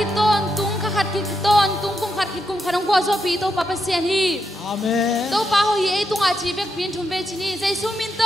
khít tôn tung khát khát khít tôn tung cung khát khít cung khát ông qua so pi to papa sian hi Amen. to pa hi ei tung a chi vek pin thum ve chi ni. Jai su min to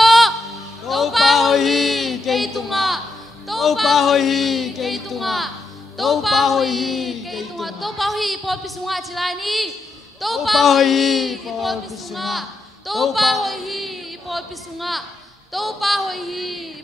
To pa ho hi tung a To pa ho hi ke ke tung a tunga. to pa ho hi hi ke ke tung a tunga. to pa ho hi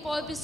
po pi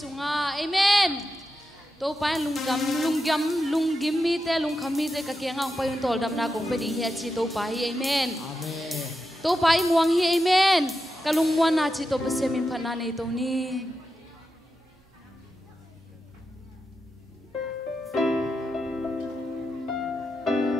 sunga chi lai ni to To pa pa ho ho hi hi po po pi pi sunga sunga. to To pa pa- ho hi po pi sunga to pa ho hi po pi sunga amen to pa lung gam lung gam lung gim mi te lung kham mi te ka ke ngang pa yun tol dam na kong pe ding hi chi to pa hi amen Amen. to pa i muang hi amen kalung muan na chi to pa semin phana nei to ni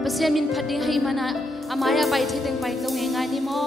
pasien min phat ding hai mana amaya bai thai teng bai to ngai ngai ni mo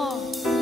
lung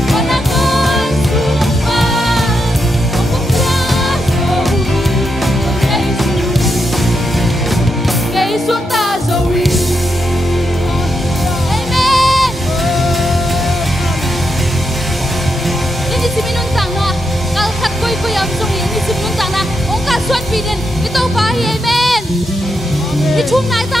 Ichum na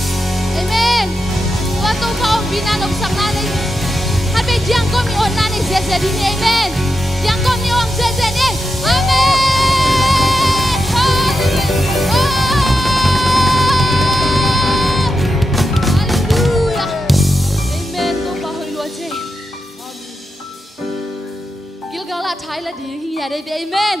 Amen.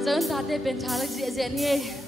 Jangan sadar bencana jadi ni.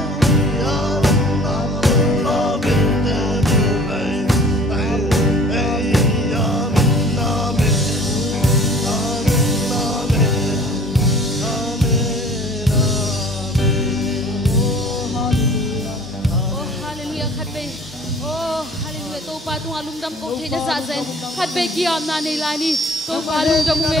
Khat be ki am na nei lai ni to pa lung dam me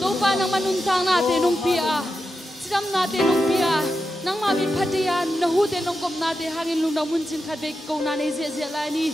to pa nang manun tang na te nung pia sidam na te nung pia nang ma mi phatia na hu te nong kom na te hangin lung na mun chin khat be ko na nei ze ze lai ni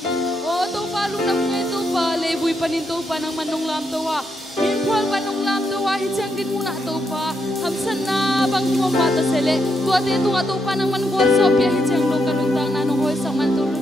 o to pa lung dam nge to pa le bui panin to pa nang manung lam to wa hin phol pa nong lam to wa hi chang din muna to pa ham san na bang mo ma ta sele to te tu to pa nang man go so pia hi chang no kanung tang na no hoi sang man to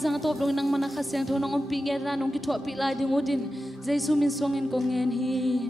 zang top dong nang mana khasiang thonong om pinge er ranong ki thop pi lai ding odin. Jaisu min songin ko ngen hi.